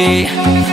đề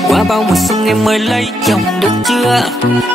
qua bao mùa xuân em mới lấy chồng được chưa?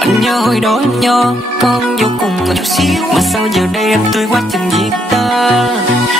Anh nhớ hồi đó em nho con vô cùng là chút xíu. Mà sao giờ đây em tươi quá chẳng gì ta?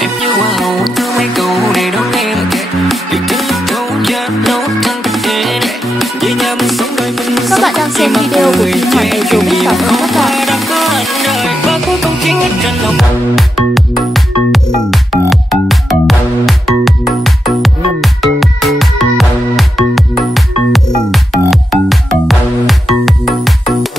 Em như hoa hậu thương mấy cậu này đón em vì cứ đâu chết nấu thân thế về nhà mình sống đời mình các bạn đang xem video của chị Hoàng Đầy biết cảm ơn các bạn. đã có anh đời và cuối cùng chỉ hết trên lòng.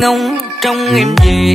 ngông trong em về,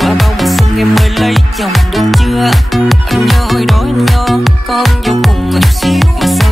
và bao mùa xuân em mới lấy chồng được chưa? Anh nhớ hồi đó anh con vô cùng xíu mà sao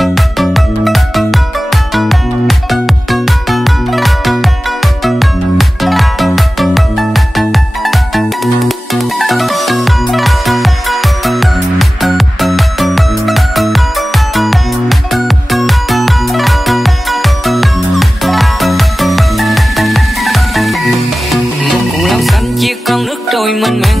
My mình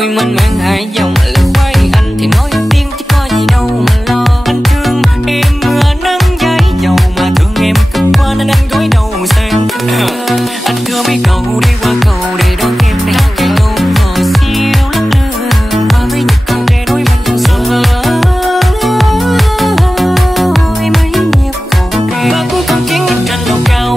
mình mình